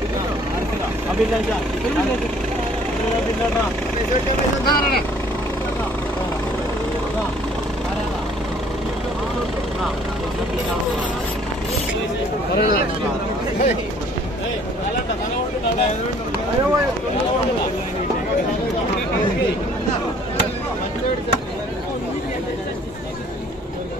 മറ്റേ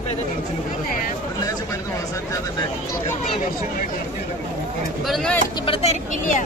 വെള്ളിയാഴ്ച മരുന്ന് അവസാനിച്ചാൽ തന്നെ എത്ര വർഷങ്ങളായിട്ട് ഇവിടെ തിരക്കില്ല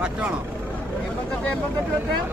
പറ്റാണോ എൺപത്തെട്ട് എൺപത്തെട്ട് വെക്കാം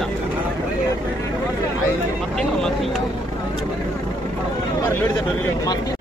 Canada. Mati nggak mati? Ntar lihat dulu mati.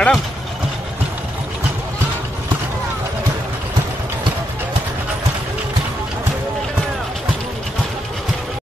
Madam